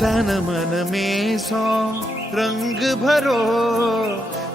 तन मन में सौ रंग भरो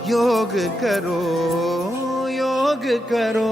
योग करो योग करो।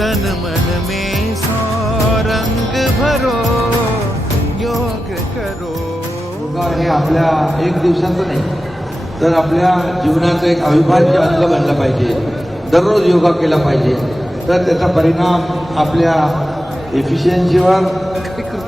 तन मन में सौ रंग भरो योग करो। योगा हे आपल्या एक दिवसाचं नाही. तर आपल्या जीवनाचं एक अविभाज्य अंग बनला पाहिजे. दररोज योगा केला पाहिजे. तर त्याचा परिणाम आपल्या एफिशियन्सीवर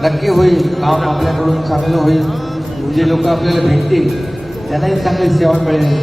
नक्की होईल. काम आपल्याकडून चांगलं होईल. जे लोक आपल्याला भेटतील त्यांनाही चांगली सेवा मिळेल.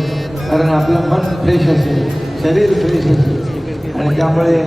कारण आपलं मन फ्रेश असेल शरीर फ्रेश असेल. आणि त्यामुळे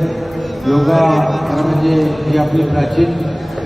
योगा खरं म्हणजे ही आपली प्राचीन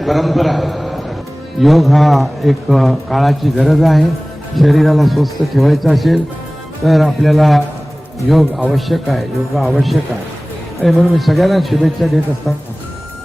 परंपरा. आहे योग हा एक काळाची गरज आहे. शरीराला स्वस्थ ठेवायचं असेल तर आपल्याला योग आवश्यक आहे योग आवश्यक आहे. आणि म्हणून मी सगळ्यांना शुभेच्छा देत असताना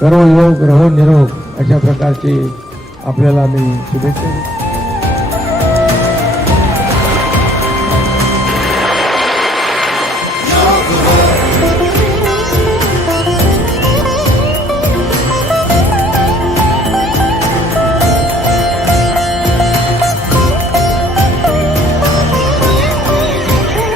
करो योग रहो निरोग अशा प्रकारची आपल्याला मी शुभेच्छा देतो.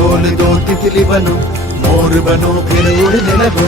पंख दो तितली बनो मोर बनो फिर उड़ने लगो।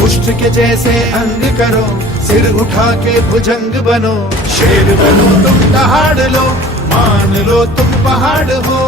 पुष्ट के जैसे अंग करो सिर उठा के भुजंग बनो। शेर बनो तुम दहाड़ लो मान लो तुम पहाड़ हो।